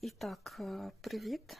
І так, е, привіт!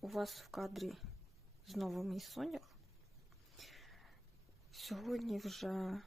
У вас в кадрі знову мій сонях. Сьогодні вже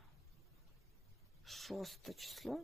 шосте число.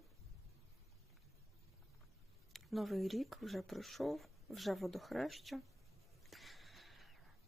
Новий рік вже пройшов, вже водохреща.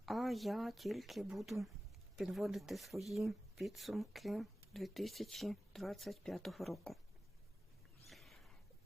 А я тільки буду підводити свої підсумки 2025 року.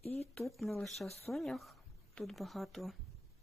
І тут не лише сонях, тут багато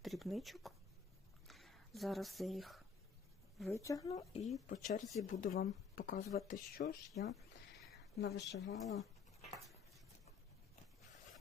дрібничок. Зараз я їх витягну і по черзі буду вам показувати, що ж я навишивала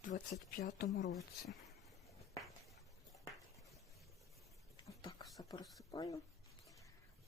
в 25-му році. Отак все порозсипаю.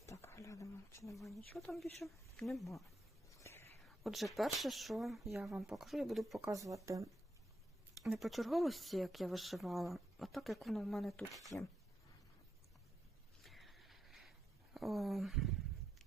Так, глянемо, чи немає нічого там більше? Нема. Отже, перше, що я вам покажу, я буду показувати не по черговості, як я вишивала, а так, як воно в мене тут є. О,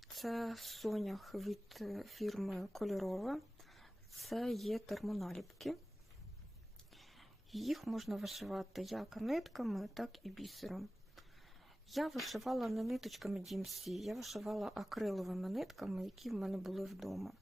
це сонях від фірми Кольорова. Це є термоналіпки. Їх можна вишивати як нитками, так і бісером. Я вишивала не ниточками DMC, я вишивала акриловими нитками, які в мене були вдома.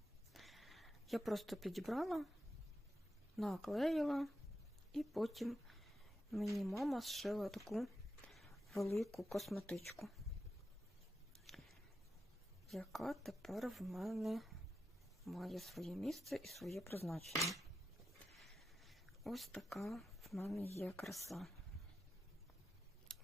Я просто підібрала, наклеїла, і потім мені мама зшила таку велику косметичку, яка тепер в мене має своє місце і своє призначення. Ось така в мене є краса.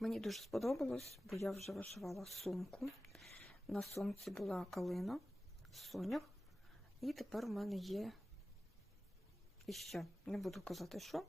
Мені дуже сподобалось, бо я вже вишивала сумку. На сумці була калина, сонях, і тепер в мене є іще, не буду казати, що,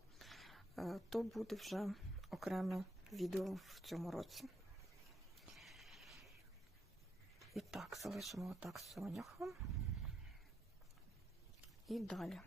то буде вже окреме відео в цьому році. І так, залишимо отак соняхом. І далі.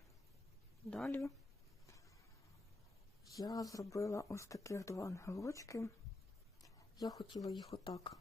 Далі я зробила ось таких два ангелочки. Я хотіла їх отак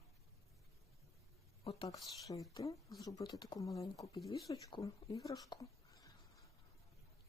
отак зшити, зробити таку маленьку підвісочку, іграшку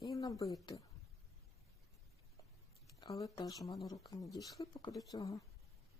і набити. Але теж у мене руки не дійшли поки до цього.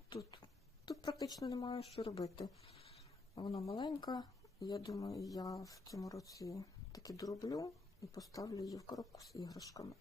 Тут тут практично немає що робити. Вона маленька, я думаю, я в цьому році таки дороблю і поставлю її в коробку з іграшками.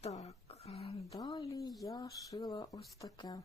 Так, далі я шила ось таке.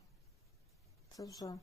Це вже,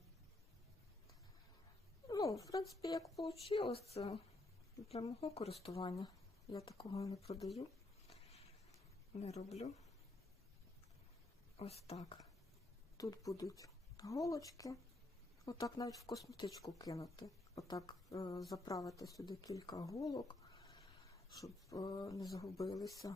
ну, в принципі, як вийшло, це для мого користування. Я такого не продаю, не роблю. Ось так. Тут будуть голочки. Отак навіть в косметичку кинути. Отак е, заправити сюди кілька голок, щоб е, не загубилися.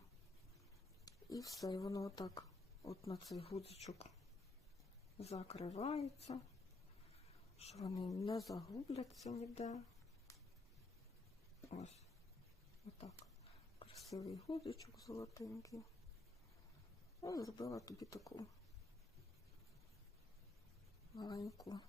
І все, і воно отак от на цей гудзичок закривається, що вони не загубляться ніде. Ось, отак. Красивий гудзичок золотенький. Я зробила тобі таку маленьку.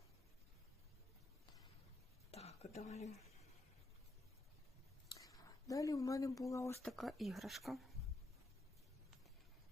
Так, далі. Далі в мене була ось така іграшка.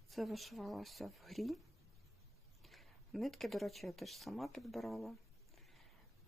Це вишивалося в грі. Нитки, до речі, я теж сама підбирала.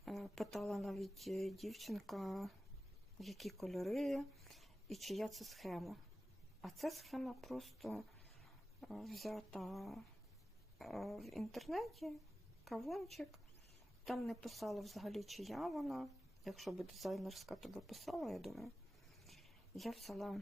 Е, питала навіть дівчинка, які кольори і чия це схема. А ця схема просто е, взята е, в інтернеті, кавунчик. Там не писала взагалі, чия вона. Якщо би дизайнерська, то би писала, я думаю. Я взяла,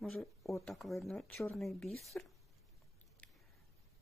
може, отак видно, чорний бісер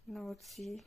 на оці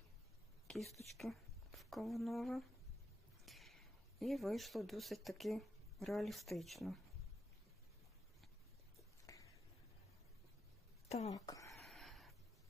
кісточки в кавунове. І вийшло досить таки реалістично. Так,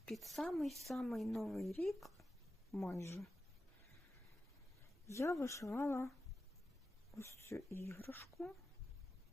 під самий-самий новий рік майже я вишивала ось цю іграшку,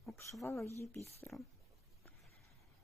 обшивала її бісером.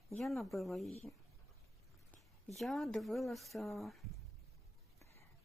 Я набила її. Я дивилася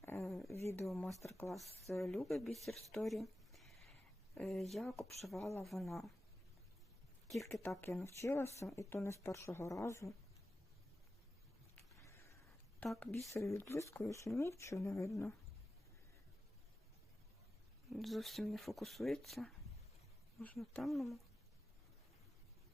е, відео мастер-клас Люби Бісер Сторі, як обшивала вона. Тільки так я навчилася, і то не з першого разу. так бісер відблискує, що нічого не видно. Зовсім не фокусується. Можна темному.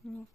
Ні.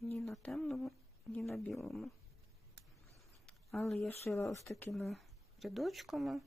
Ні на темному, ні на білому. Але я шила ось такими рядочками.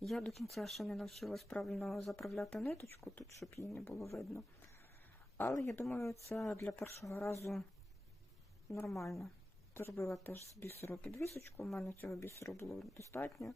Я до кінця ще не навчилась правильно заправляти ниточку тут, щоб її не було видно. Але я думаю, це для першого разу нормально. Зробила теж з бісеру підвісочку, у мене цього бісеру було достатньо.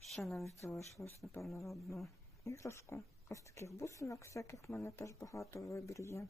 Ще навіть залишилось, напевно, на одну іграшку. Ось таких бусинок всяких в мене теж багато вибір є.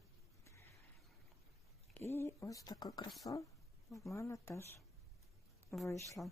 І ось така краса в мене теж вийшла.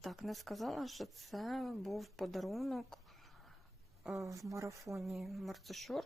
Так, не сказала, що це був подарунок е, в марафоні Марцешор.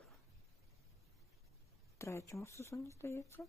Третьому сезоні, здається.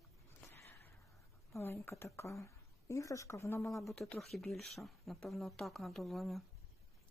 Маленька така іграшка, вона мала бути трохи більша, напевно, так на долоню.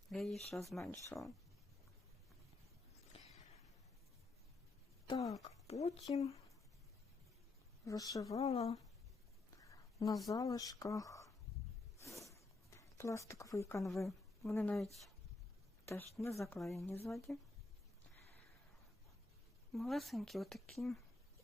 Я її ще зменшила. Так, потім вишивала на залишках пластикової канви. Вони навіть теж не заклеєні ззаді. Малесенькі отакі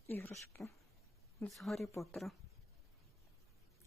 іграшки з Гаррі Поттера,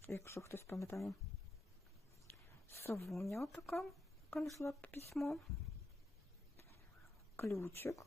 якщо хтось пам'ятає. Савуня отака, яка несла письмо. Ключик.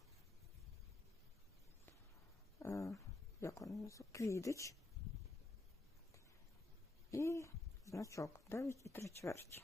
Е, як він називається? Квідич. І значок 9 і 3 чверті.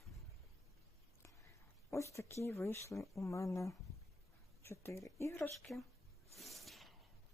Ось такі вийшли у мене 4 іграшки.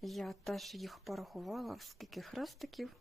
Я теж їх порахувала, скільки хрестиків.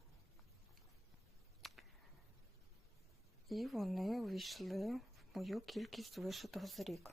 І вони увійшли в мою кількість вишитого за рік.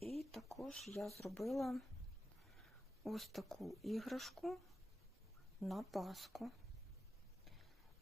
І також я зробила ось таку іграшку на Пасху.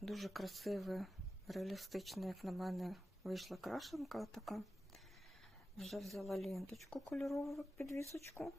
Дуже красиве, реалістичне, як на мене, вийшла крашенка така. Вже взяла ленточку кольорову підвісочку.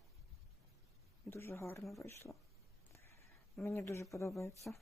Дуже гарно вийшло. Мені дуже подобається.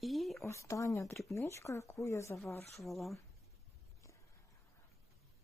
І остання дрібничка, яку я завершувала.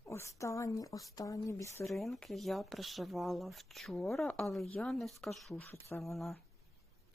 Останні останні бісеринки я пришивала вчора, але я не скажу, що це вона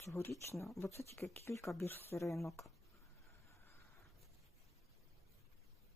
цьогорічна, бо це тільки кілька бісеринок.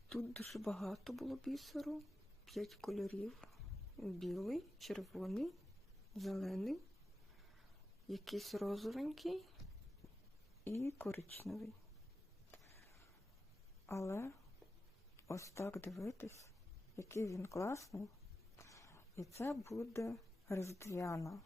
Тут дуже багато було бісеру, п'ять кольорів. Білий, червоний, зелений, якийсь розовенький і коричневий. Але ось так дивитись, який він класний. І це буде різдвяна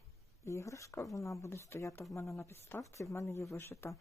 іграшка. Вона буде стояти в мене на підставці. В мене є вишита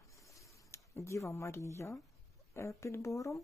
Діва Марія е, підбором.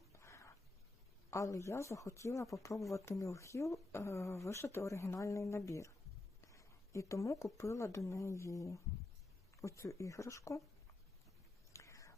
Але я захотіла попробувати Мілхіл е, вишити оригінальний набір. І тому купила до неї оцю іграшку.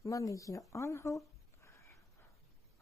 У мене є ангел.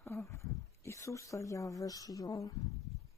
Е, Ісуса я вишию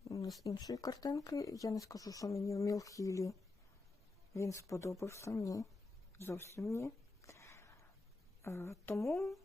з іншої картинки. Я не скажу, що мені в Мілхілі він сподобався, ні. Зовсім ні. Е, тому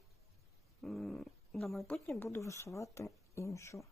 на майбутнє буду вишивати іншу,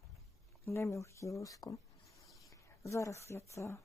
не мілхіловську. Зараз я це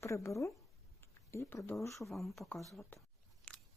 приберу і продовжу вам показувати.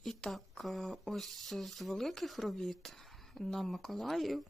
І так, е, ось з великих робіт на Миколаїв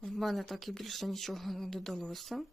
в мене так і більше нічого не додалося.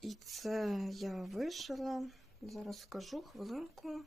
І це я вишила, зараз скажу хвилинку.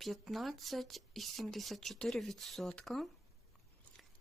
15,74%.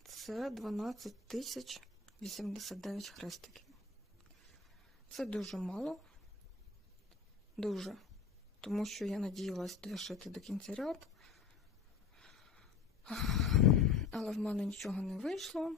Це 12 тисяч 89 хрестиків. Це дуже мало. Дуже. Тому що я надіялась дошити до кінця ряд. Але в мене нічого не вийшло.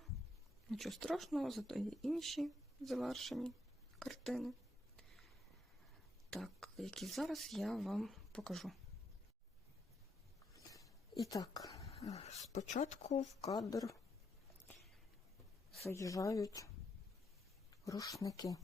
Нічого страшного, зато є інші завершені картини. Так, які зараз я вам покажу. І так, спочатку в кадр заїжджають рушники.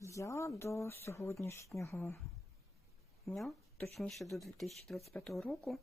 я до сьогоднішнього дня, точніше до 2025 року,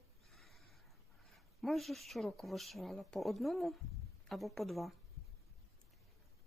майже щороку вишивала по одному або по два.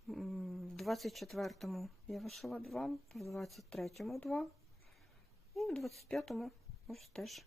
В 24-му я вишила два, в 23-му два, і в 25-му ось теж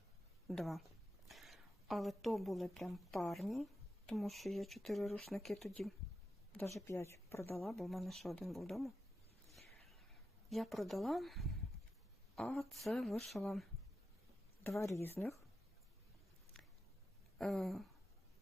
два. Але то були прям парні, тому що я чотири рушники тоді, навіть п'ять продала, бо в мене ще один був вдома. Я продала, а це вишила два різних. Е,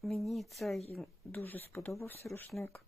мені цей дуже сподобався рушник.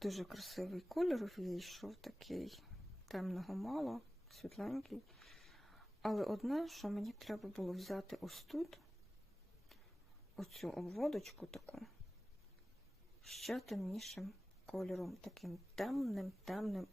Дуже красивий кольор вийшов, такий темного мало, світленький. Але одне, що мені треба було взяти ось тут, оцю обводочку таку, ще темнішим кольором, таким темним, темним,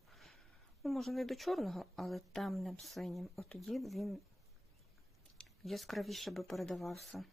ну, може, не до чорного, але темним синім. От тоді він яскравіше би передавався.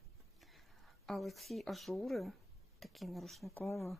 Але ці ажури, такі нарушникові,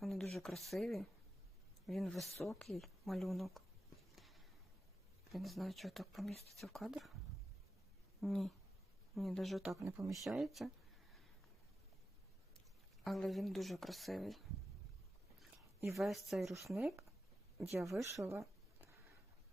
вони дуже красиві. Він високий малюнок. Я не знаю, чого так поміститься в кадр. Ні, ні, навіть так не поміщається. Але він дуже красивий. І весь цей рушник я вишила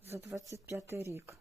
за 25 рік.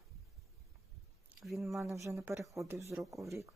Він в мене вже не переходив з року в рік.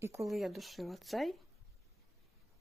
І коли я дошила цей,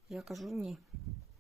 я кажу ні.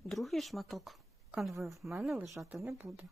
Другий шматок канви в мене лежати не буде.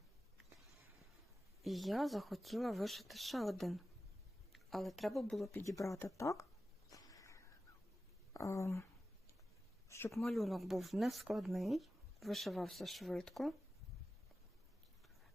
І я захотіла вишити ще один. Але треба було підібрати так, щоб малюнок був не складний, вишивався швидко,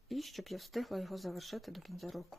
і щоб я встигла його завершити до кінця року.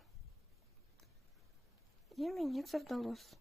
І мені це вдалося.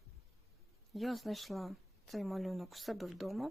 Я знайшла цей малюнок в себе вдома.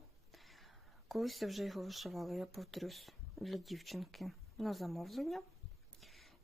Колись я вже його вишивала, я повторюсь, для дівчинки на замовлення.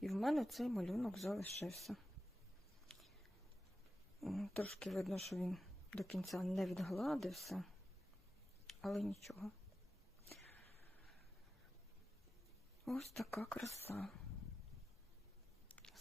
І в мене цей малюнок залишився. Трошки видно, що він до кінця не відгладився, але нічого. Ось така краса.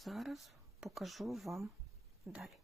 Зараз покажу вам далі.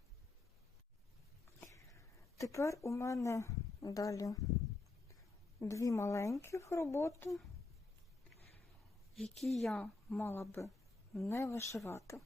Тепер у мене далі дві маленьких роботи, які я мала би не вишивати.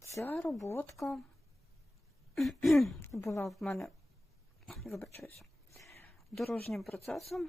Ця роботка була в мене, вибачаюся, дорожнім процесом.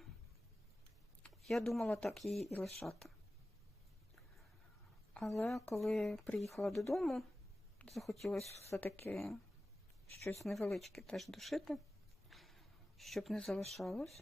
Я думала так її і лишати. Але коли приїхала додому, захотілося все-таки щось невеличке теж дошити, щоб не залишалось.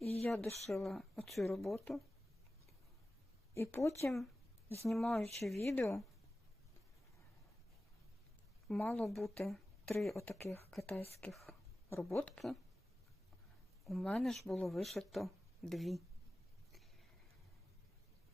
І я дошила оцю роботу. І потім, знімаючи відео, мало бути три отаких китайських роботки. У мене ж було вишито дві.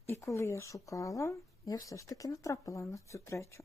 І коли я шукала, я все ж таки натрапила на цю третю.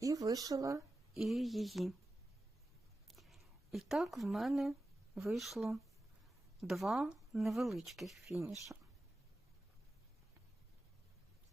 І вишила і її. І так в мене вийшло два невеличких фініша.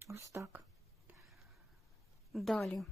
Ось так. Далі.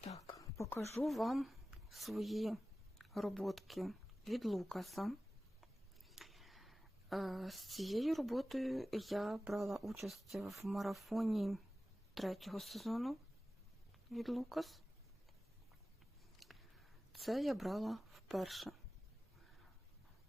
Так, покажу вам свої роботки від Лукаса. З цією роботою я брала участь в марафоні третього сезону від Лукас. Це я брала вперше.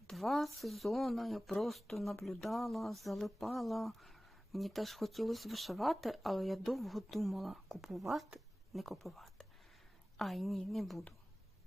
Два сезони я просто наблюдала, залипала. Мені теж хотілося вишивати, але я довго думала, купувати, не купувати. Ай, ні, не буду.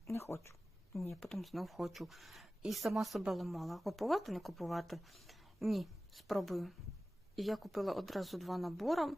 Не хочу. Ні, потім знов хочу. І сама себе ламала. Купувати, не купувати? Ні, спробую. І я купила одразу два набори.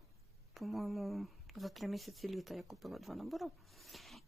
По-моєму, за три місяці літа я купила два набори.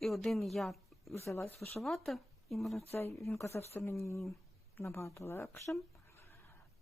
І один я взялась вишивати, іменно цей він казався мені набагато легшим.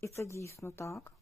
І це дійсно так.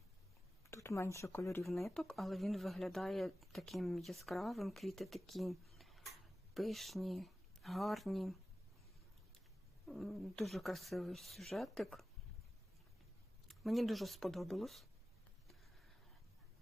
Тут менше кольорів ниток, але він виглядає таким яскравим. Квіти такі пишні, гарні. Дуже красивий сюжетик. Мені дуже сподобалось.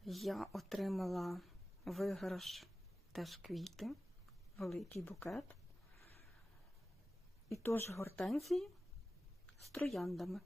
Я отримала виграш теж квіти, великий букет. І теж гортензії з трояндами.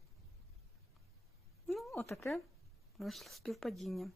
Ну, отаке вийшло співпадіння.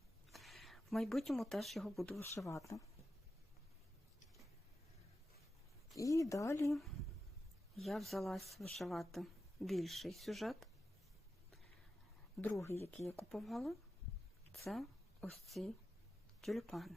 В майбутньому теж його буду вишивати. І далі я взялась вишивати більший сюжет. Другий, який я купувала, це ось ці тюльпани.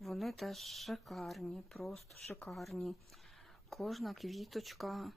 Вони теж шикарні, просто шикарні. Кожна квіточка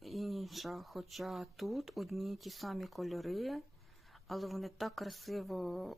інша, хоча тут одні ті самі кольори, але вони так красиво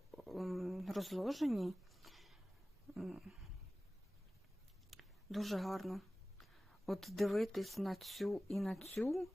розложені. Дуже гарно. От дивитись на цю і на цю,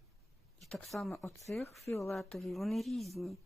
і так само оцих фіолетові, вони різні.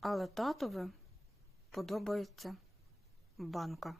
Але татові подобається банка.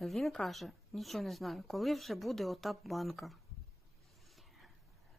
Він каже, нічого не знаю, коли вже буде ота банка.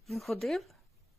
Він ходив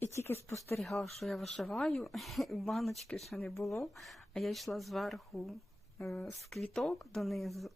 і тільки спостерігав, що я вишиваю, баночки ще не було, а я йшла зверху е, з квіток донизу.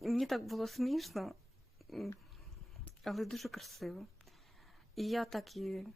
І мені так було смішно, але дуже красиво. І я так і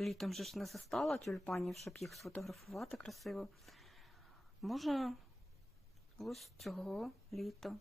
літом же ж не застала тюльпанів, щоб їх сфотографувати красиво. Може, ось цього літа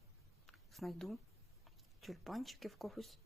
знайду тюльпанчики в когось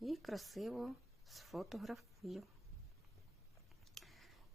і красиво сфотографую.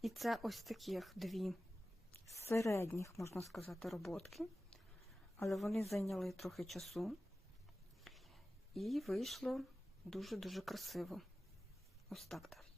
І це ось таких дві середніх, можна сказати, роботки, але вони зайняли трохи часу. І вийшло дуже-дуже красиво. Ось так навіть.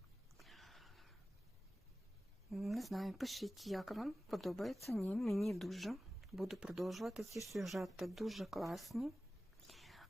Не знаю, пишіть, як вам подобається. Ні, мені дуже. Буду продовжувати ці сюжети дуже класні.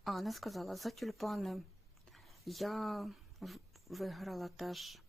А, не сказала, за тюльпани я виграла теж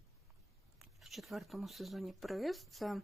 в четвертому сезоні приз. Це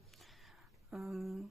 ем,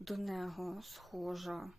до нього схожа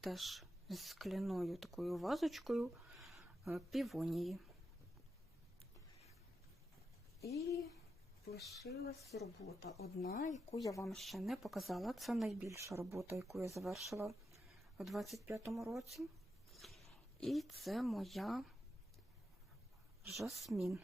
теж з скляною такою вазочкою е, півонії. І лишилась робота одна, яку я вам ще не показала. Це найбільша робота, яку я завершила у 25-му році. І це моя жасмін.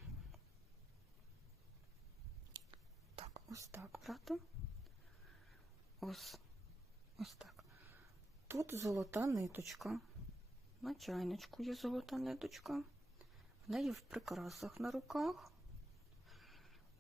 Так, ось так брати. Ось, ось так. Тут золота ниточка. На чайничку є золота ниточка. В неї в прикрасах на руках,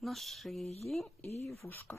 на шиї і вушка.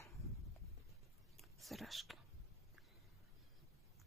Сережки.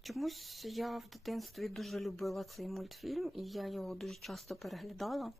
Чомусь я в дитинстві дуже любила цей мультфільм, і я його дуже часто переглядала.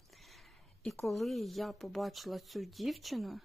І коли я побачила цю дівчину,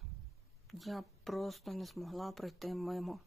я просто не змогла пройти мимо.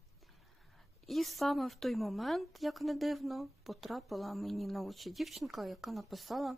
І саме в той момент, як не дивно, потрапила мені на очі дівчинка, яка написала,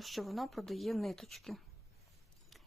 що вона продає ниточки.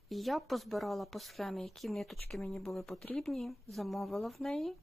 І я позбирала по схемі, які ниточки мені були потрібні, замовила в неї.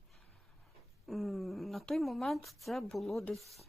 На той момент це було десь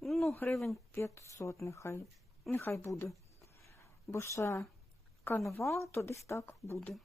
ну, гривень 500, нехай, нехай буде. Бо ще канва, то десь так буде.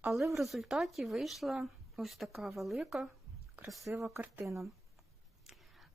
Але в результаті вийшла ось така велика, красива картина.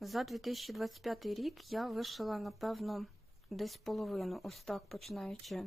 За 2025 рік я вишила, напевно, десь половину, ось так починаючи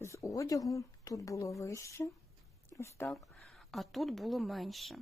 з одягу. Тут було вище, ось так, а тут було менше.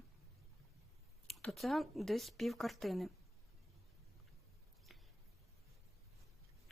То це десь пів картини.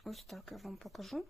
Ось так я вам покажу.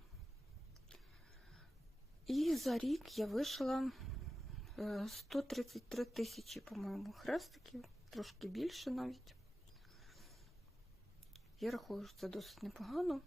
І за рік я вишила 133 тисячі, по-моєму, хрестиків, трошки більше навіть. Я рахую, що це досить непогано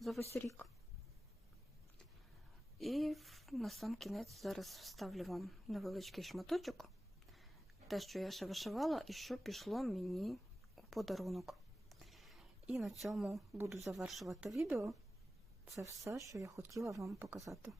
за весь рік. І на сам кінець зараз вставлю вам невеличкий шматочок, те, що я ще вишивала, і що пішло мені у подарунок. І на цьому буду завершувати відео. Це все, що я хотіла вам показати.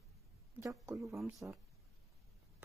Дякую вам за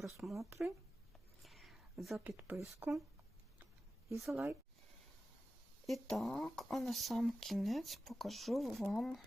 просмотри, за підписку і за лайк. І так, а на сам кінець покажу вам,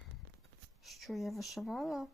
що я вишивала.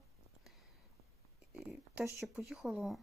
І те, що поїхало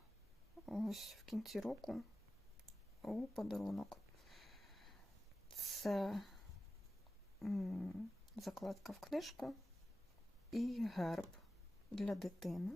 ось в кінці року у подарунок. Це закладка в книжку і герб для дитини.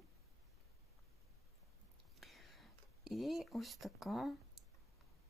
І ось така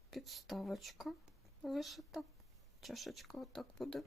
підставочка вишита. Чашечка отак буде.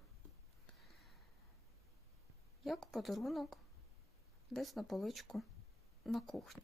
Як подарунок десь на поличку на кухні.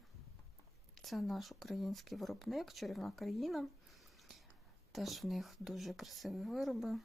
Це наш український виробник, чарівна країна. Теж в них дуже красиві вироби.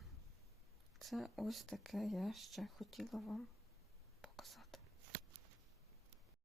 Це ось таке я ще хотіла вам